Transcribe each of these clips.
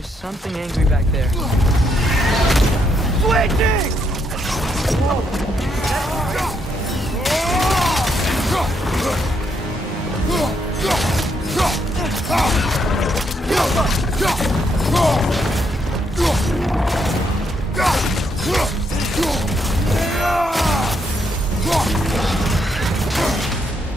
There's something angry back there. Switching!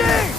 It's!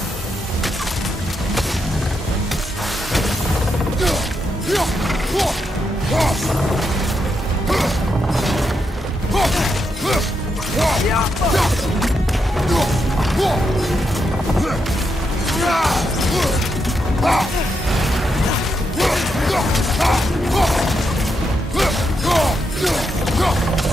驾驾驾驾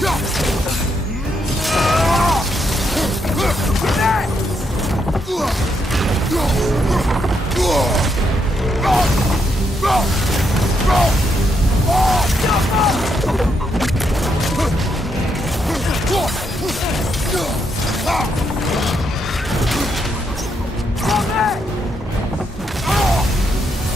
that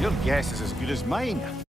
Your guess is as good as mine.